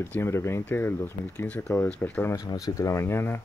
septiembre 20 del 2015. Acabo de despertarme, son las 7 de la mañana.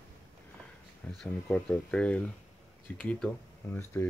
Este es mi cuarto hotel, chiquito, en este,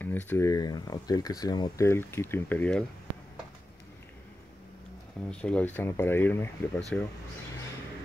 en este hotel que se llama Hotel Quito Imperial. Estoy avistando para irme de paseo.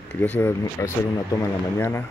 Quería hacer, hacer una toma en la mañana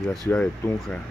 de la ciudad de Tunja.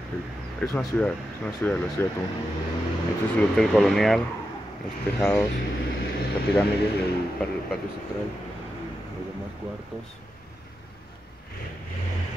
Es una ciudad, es una ciudad, la ciudad de Tunja. Este es el Hotel Colonial, los tejados la pirámide del patio central, cuartos.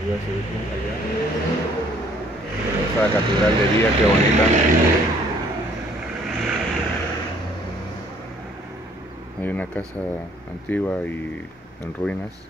Allá se ve allá. Esta catedral de día, qué bonita. Hay una casa antigua y en ruinas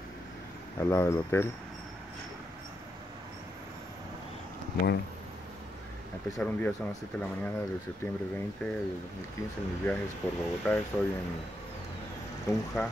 al lado del hotel. Bueno, a empezar un día son las 7 de la mañana de septiembre 20 de 2015 en mis viajes por Bogotá. Estoy en Tunja,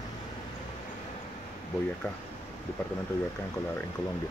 Boyacá, departamento de Boyacá en Colombia.